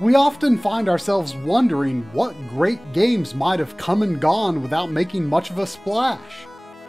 We often find ourselves wondering what great games might have come and gone without making much of a splash.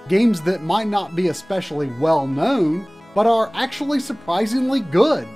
Games that might not be especially well known, but are actually surprisingly good.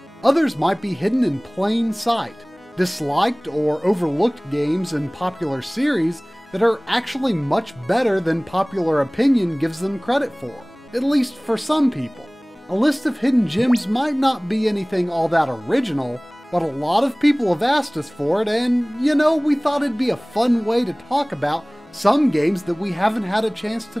Others might be hidden in plain sight, disliked or overlooked games in popular series that are actually much better than popular opinion gives them credit for, at least for some people. A list of hidden gems might not be anything all that original, but a lot of people have asked us for it, and you know, we thought it'd be a fun way to talk about some games that we haven't had a chance to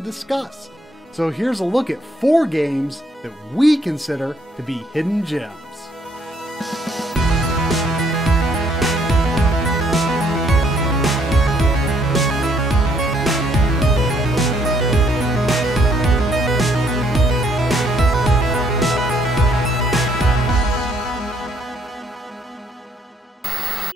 discuss. So here's a look at four games that we consider to be hidden gems.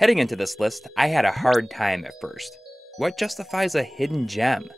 Heading into this list, I had a hard time at first. What justifies a hidden gem?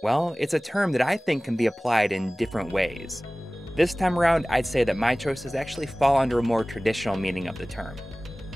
Well, it's a term that I think can be applied in different ways. This time around, I'd say that my choices actually fall under a more traditional meaning of the term.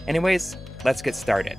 Anyways, let's get started.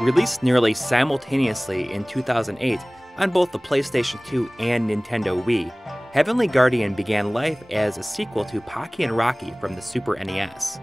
Released nearly simultaneously in 2008 on both the PlayStation 2 and Nintendo Wii, Heavenly Guardian began life as a sequel to Pocky and Rocky from the Super NES.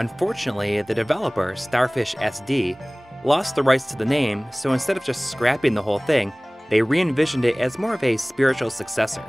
Unfortunately, the developer, Starfish SD, lost the rights to the name, so instead of just scrapping the whole thing, they re envisioned it as more of a spiritual successor.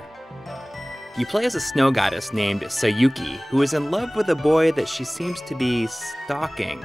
You play as a snow goddess named Sayuki, who is in love with a boy that she seems to be stalking.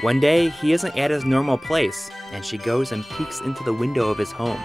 One day, he isn't at his normal place, and she goes and peeks into the window of his home.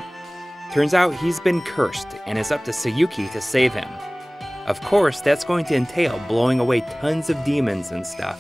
Turns out he's been cursed, and it's up to Sayuki to save him. Of course, that's going to entail blowing away tons of demons and stuff.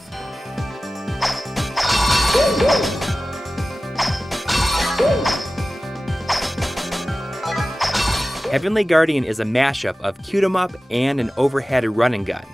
Heavenly Guardian is a mashup of cute 'em up and an overhead running gun.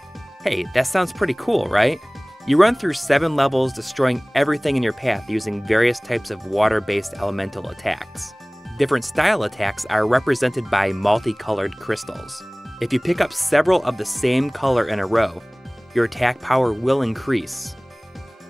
Hey, that sounds pretty cool, right? You run through seven levels, destroying everything in your path using various types of water based elemental attacks. Different style attacks are represented by multicolored crystals. If you pick up several of the same color in a row, your attack power will increase.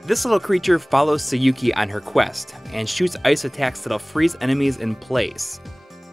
This little creature follows Sayuki on her quest and shoots ice attacks that'll freeze enemies in place.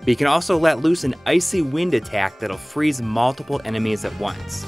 But you can also let loose an icy wind attack that'll freeze multiple enemies at once.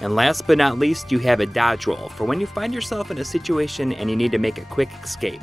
And last but not least, you have a dodge roll for when you find yourself in a situation and you need to make a quick escape.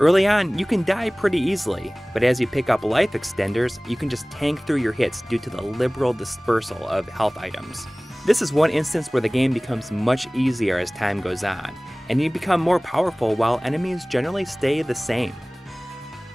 Early on, you can die pretty easily, but as you pick up life extenders, you can just tank through your hits due to the liberal dispersal of health items. This is one instance where the game becomes much easier as time goes on, and you become more powerful while enemies generally stay the same.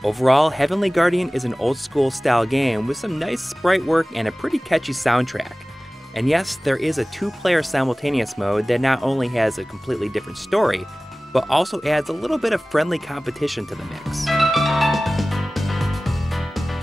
Overall, Heavenly Guardian is an old school style game with some nice sprite work and a pretty catchy soundtrack. And yes, there is a two player simultaneous mode that not only has a completely different story, but also adds a little bit of friendly competition to the mix.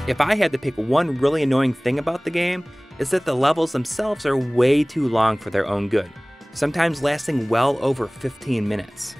If I had to pick one really annoying thing about the game, is that the levels themselves are way too long for their own good, sometimes lasting well over 15 minutes.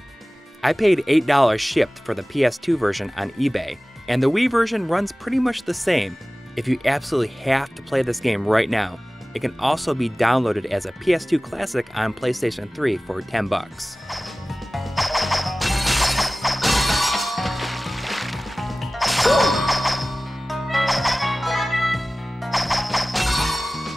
I paid $8 shipped for the PS2 version on eBay, and the Wii version runs pretty much the same. If you absolutely have to play this game right now, it can also be downloaded as a PS2 classic on PlayStation 3 for 10 bucks.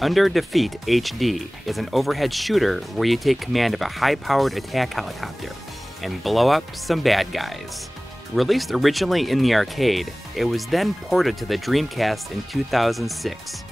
Under Defeat HD is an overhead shooter where you take command of a high powered attack helicopter and blow up some bad guys. Released originally in the arcade, it was then ported to the Dreamcast in 2006.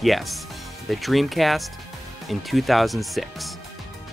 Yes, the Dreamcast in 2006.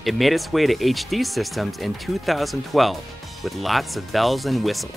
It made its way to HD systems in 2012 with lots of bells and whistles.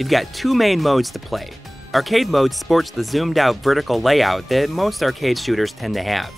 You've got two main modes to play. Arcade mode sports the zoomed out vertical layout that most arcade shooters tend to have.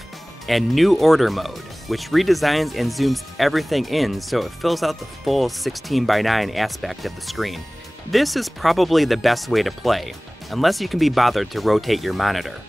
And New Order mode, which redesigns and zooms everything in so it fills out the full 16 by 9 aspect of the screen. This is probably the best way to play, unless you can be bothered to rotate your monitor.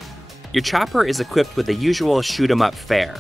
Your chopper is equipped with the usual shoot 'em up fare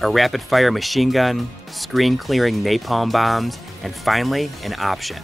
a rapid fire machine gun, screen clearing napalm bombs, and finally, an option.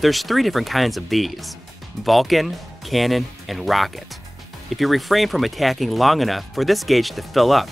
There's three different kinds of these Vulcan, Cannon, and Rocket. If you refrain from attacking long enough for this gauge to fill up,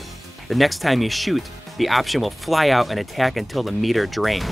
the next time you shoot, the option will fly out and attack until the meter drains.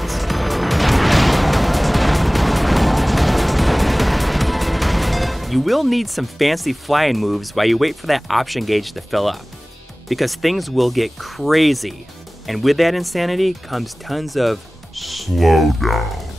You will need some fancy flying moves while you wait for that option gauge to fill up, because things will get crazy, and with that insanity comes tons of slowdown.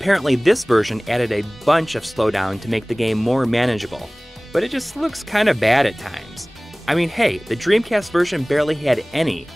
Apparently, this version added a bunch of slowdown to make the game more manageable, but it just looks kinda bad at times. I mean, hey, the Dreamcast version barely had any.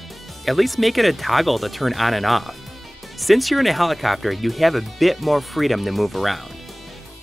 At least make it a toggle to turn on and off. Since you're in a helicopter, you have a bit more freedom to move around.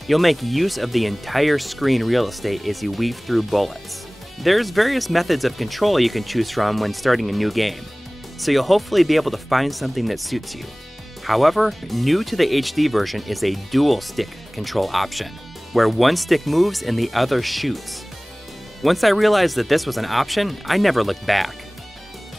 You'll make use of the entire screen real estate as you weave through bullets. There's various methods of control you can choose from when starting a new game, so you'll hopefully be able to find something that suits you. However, new to the HD version is a dual stick control option, where one stick moves and the other shoots. Once I realized that this was an option, I never looked back.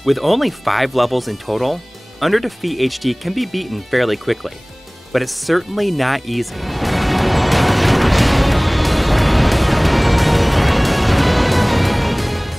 With only 5 levels in total, Under Defeat HD can be beaten fairly quickly, but it's certainly not easy.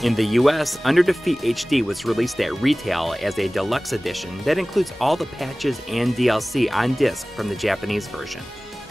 In the US, Under Defeat HD was released at retail as a deluxe edition that includes all the patches and DLC on disc from the Japanese version.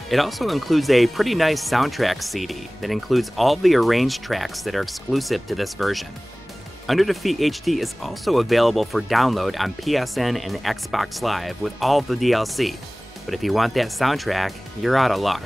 It also includes a pretty nice soundtrack CD that includes all the arranged tracks that are exclusive to this version. Under Defeat HD is also available for download on PSN and Xbox Live with all the DLC, but if you want that soundtrack, you're out of luck.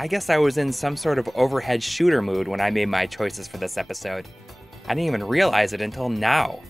I guess I was in some sort of overhead shooter mood when I made my choices for this episode. I didn't even realize it until now.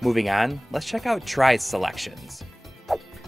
Moving on, let's check out Try's selections.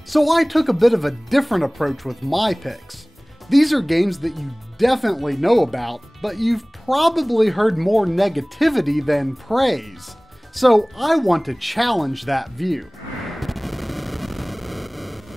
So I took a bit of a different approach with my picks. These are games that you definitely know about, but you've probably heard more negativity than praise. So I want to challenge that view.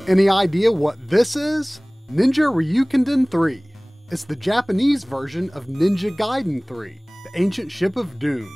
Any idea what this is? Ninja Ryukenden 3. It's the Japanese version of Ninja Gaiden 3, the ancient ship of doom.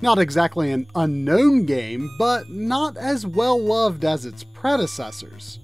Not exactly an unknown game, but not as well loved as its predecessors.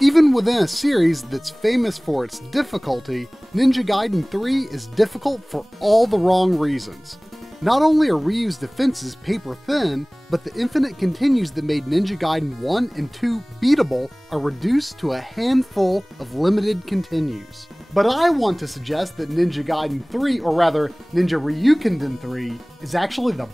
Even within a series that's famous for its difficulty, Ninja Gaiden 3 is difficult for all the wrong reasons. Not only are Ryu's defenses paper thin, but the infinite continues that made Ninja Gaiden 1 and 2 beatable are reduced to a handful of limited continues. But I want to suggest that Ninja Gaiden 3, or rather Ninja Ryukenden 3, is actually the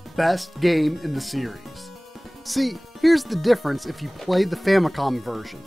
best game in the series. See, here's the difference if you play the Famicom version.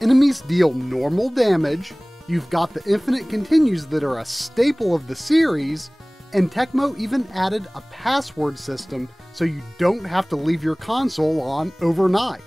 Enemies deal normal damage, you've got the infinite continues that are a staple of the series, and Tecmo even added a password system so you don't have to leave your console on overnight.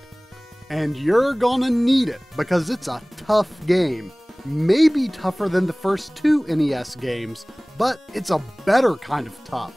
And you're gonna need it because it's a tough game. Maybe tougher than the first two NES games, but it's a better kind of tough.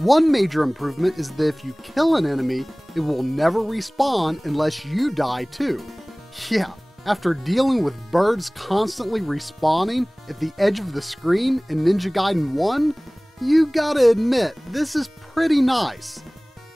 One major improvement is that if you kill an enemy, it will never respawn unless you die too. Yeah, after dealing with birds constantly respawning at the edge of the screen in Ninja Gaiden 1, you gotta admit, this is pretty nice.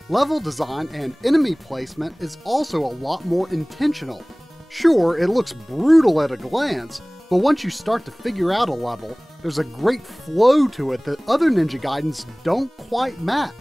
Level design and enemy placement is also a lot more intentional. Sure, it looks brutal at a glance, but once you start to figure out a level, there's a great flow to it that other Ninja Gaidens don't quite match.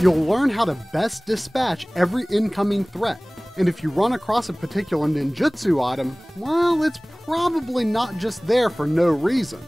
You'll learn how to best dispatch every incoming threat, and if you run across a particular ninjutsu item, well, it's probably not just there for no reason.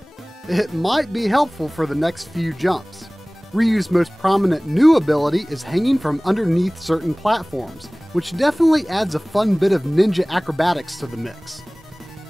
It might be helpful for the next few jumps. Ryu's most prominent new ability is hanging from underneath certain platforms, which definitely adds a fun bit of ninja acrobatics to the mix.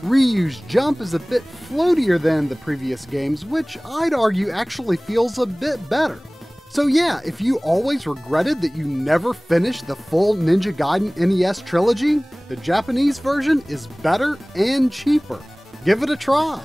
Ryu's jump is a bit floatier than the previous games, which I'd argue actually feels a bit better. So yeah, if you always regretted that you never finished the full Ninja Gaiden NES trilogy, the Japanese version is better and cheaper. Give it a try.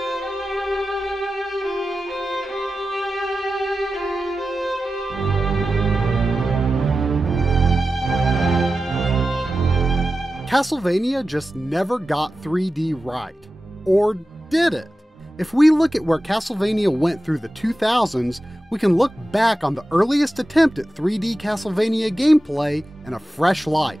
Castlevania just never got 3D right. Or did it? If we look at where Castlevania went through the 2000s, we can look back on the earliest attempt at 3D Castlevania gameplay in a fresh light.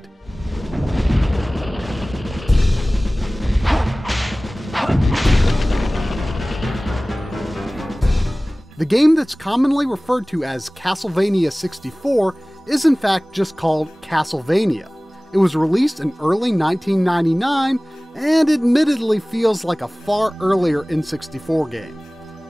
The game that's commonly referred to as Castlevania 64 is in fact just called Castlevania. It was released in early 1999 and admittedly feels like a far earlier N64 game.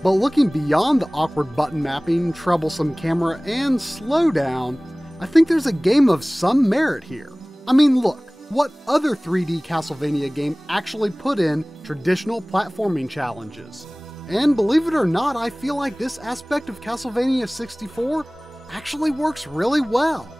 But looking beyond the awkward button mapping, troublesome camera, and slowdown, I think there's a game of some merit here. I mean, look, what other 3D Castlevania game actually put in traditional platforming challenges? And believe it or not, I feel like this aspect of Castlevania 64 actually works really well.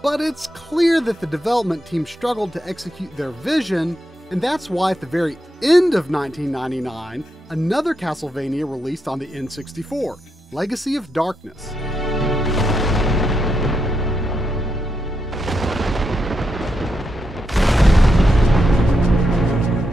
But it's clear that the development team struggled to execute their vision, and that's why at the very end of 1999, another Castlevania released on the N64, Legacy of Darkness.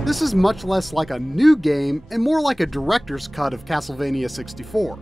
This is much less like a new game and more like a director's cut of Castlevania 64,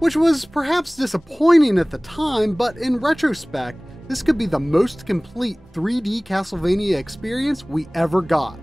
which was perhaps disappointing at the time, but in retrospect, this could be the most complete 3D Castlevania experience we ever got.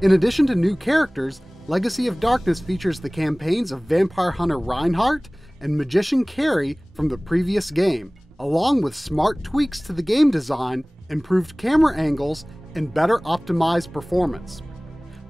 In addition to new characters, Legacy of Darkness features the campaigns of Vampire Hunter Reinhardt and Magician Carrie from the previous game, along with smart tweaks to the game design, improved camera angles, and better optimized performance.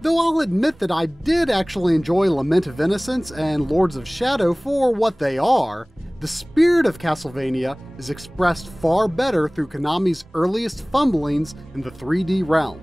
Though I'll admit that I did actually enjoy Lament of Innocence and Lords of Shadow for what they are, the spirit of Castlevania is expressed far better through Konami's earliest fumblings in the 3D realm.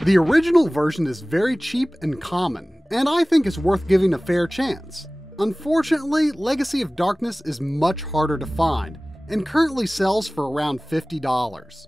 The original version is very cheap and common, and I think is worth giving a fair chance. Unfortunately, Legacy of Darkness is much harder to find, and currently sells for around $50.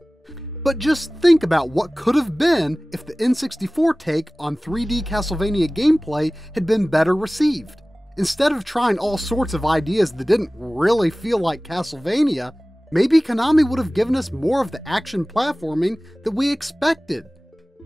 But just think about what could have been if the N64 take on 3D Castlevania gameplay had been better received. Instead of trying all sorts of ideas that didn't really feel like Castlevania, maybe Konami would have given us more of the action platforming that we expected.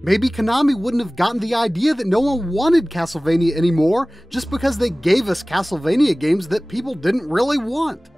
Maybe Konami wouldn't have gotten the idea that no one wanted Castlevania anymore just because they gave us Castlevania games that people didn't really want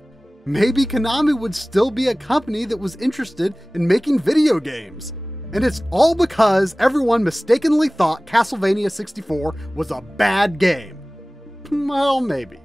maybe Konami would still be a company that was interested in making video games. And it's all because everyone mistakenly thought Castlevania 64 was a bad game. Well, maybe.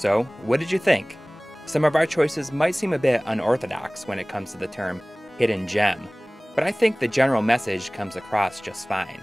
So, what did you think? Some of our choices might seem a bit unorthodox when it comes to the term hidden gem, but I think the general message comes across just fine.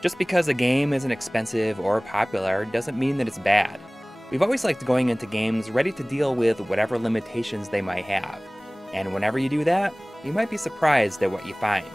Just because a game isn't expensive or popular doesn't mean that it's bad. We've always liked going into games ready to deal with whatever limitations they might have, and whenever you do that, you might be surprised at what you find.